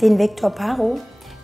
Den Vector Paro,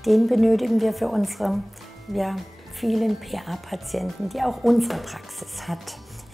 den benötigen wir für unsere ja, vielen PA-Patienten, die auch unsere Praxis hat.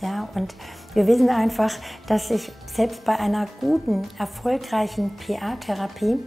Ja, und wir wissen einfach, dass sich selbst bei einer guten, erfolgreichen PA-Therapie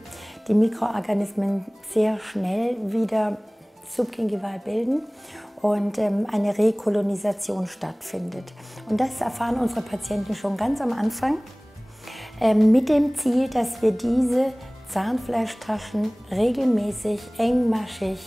die Mikroorganismen sehr schnell wieder subgingival bilden und ähm, eine Rekolonisation stattfindet. Und das erfahren unsere Patienten schon ganz am Anfang ähm, mit dem Ziel, dass wir diese Zahnfleischtaschen regelmäßig, engmaschig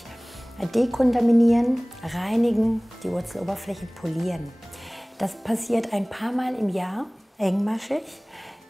dekontaminieren, reinigen, die Wurzeloberfläche polieren. Das passiert ein paar Mal im Jahr, engmaschig,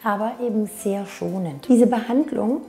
aber eben sehr schonend. Diese Behandlung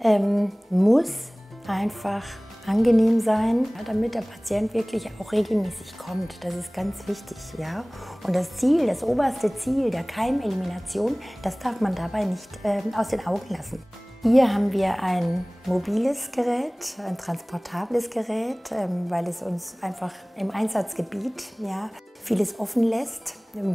ähm, muss einfach angenehm sein, damit der Patient wirklich auch regelmäßig kommt. Das ist ganz wichtig. Ja? Und das Ziel, das oberste Ziel der Keimelimination, das darf man dabei nicht äh, aus den Augen lassen. Hier haben wir ein mobiles Gerät, ein transportables Gerät, ähm, weil es uns einfach im Einsatzgebiet ja, vieles offen lässt, in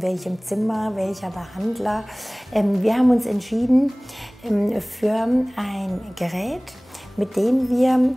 welchem Zimmer, welcher Behandler. Ähm, wir haben uns entschieden ähm, für ein Gerät, mit dem wir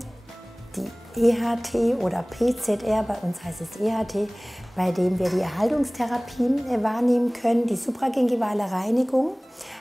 EHT oder PZR, bei uns heißt es EHT, bei dem wir die Erhaltungstherapien äh, wahrnehmen können, die supragingivale Reinigung,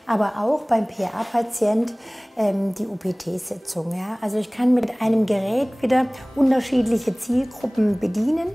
aber auch beim PA-Patient ähm, die UPT-Sitzung. Ja? Also ich kann mit einem Gerät wieder unterschiedliche Zielgruppen bedienen.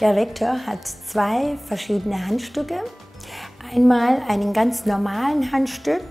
Der Vektor hat zwei verschiedene Handstücke. Einmal einen ganz normalen Handstück,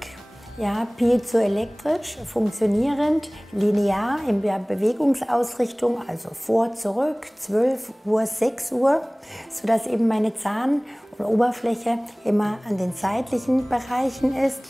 ja, piezoelektrisch, funktionierend, linear in der Bewegungsausrichtung, also vor, zurück, 12 Uhr, 6 Uhr, sodass eben meine Zahn- und Oberfläche immer an den seitlichen Bereichen ist.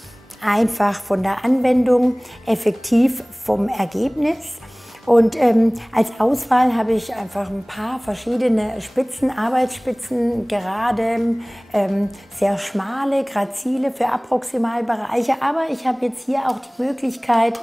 Einfach von der Anwendung, effektiv vom Ergebnis. Und ähm, als Auswahl habe ich einfach ein paar verschiedene Spitzen, Arbeitsspitzen, gerade ähm, sehr schmale, grazile für Approximalbereiche. Aber ich habe jetzt hier auch die Möglichkeit,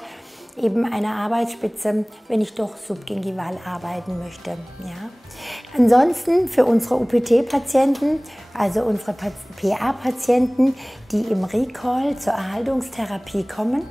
eben eine Arbeitsspitze, wenn ich doch subgingival arbeiten möchte. Ja. Ansonsten für unsere UPT-Patienten, also unsere PA-Patienten, die im Recall zur Erhaltungstherapie kommen,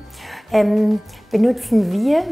ähm, benutzen wir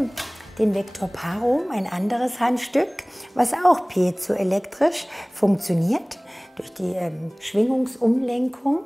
den Vector Paro, ein anderes Handstück, was auch piezoelektrisch funktioniert. Durch die ähm, Schwingungsumlenkung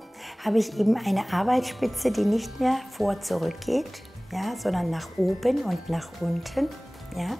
habe ich eben eine Arbeitsspitze, die nicht mehr vor zurück geht, ja, sondern nach oben und nach unten. Ja.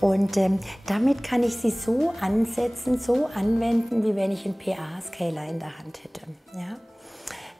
Und ähm, damit kann ich sie so ansetzen, so anwenden, wie wenn ich einen PA-Scaler in der Hand hätte. Ja.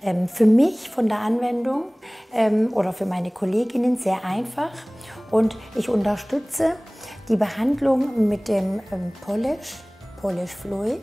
Ähm, für mich von der Anwendung ähm, oder für meine Kolleginnen sehr einfach und ich unterstütze die Behandlung mit dem ähm, Polish, Polish Fluid.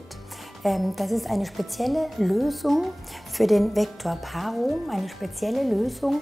Das ist eine spezielle Lösung für den Vektor Paro, eine spezielle Lösung,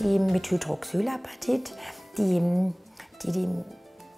die mit Hydroxylapatit, die, die die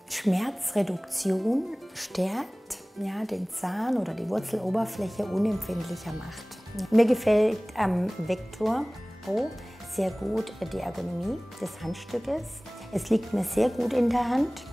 Schmerzreduktion stärkt, ja, den Zahn oder die Wurzeloberfläche unempfindlicher macht. Mir gefällt am Vektor Pro sehr gut die Ergonomie des Handstückes. Es liegt mir sehr gut in der Hand.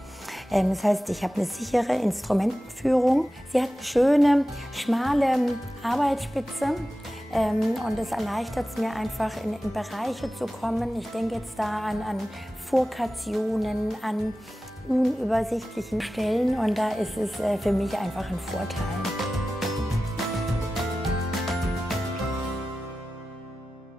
Ähm, das heißt, ich habe eine sichere Instrumentenführung. Sie hat eine schöne, schmale Arbeitsspitze ähm, und es erleichtert es mir einfach, in, in, Bereiche zu kommen. Ich denke jetzt da an, an Furkationen, an unübersichtlichen Stellen und da ist es äh, für mich einfach ein Vorteil.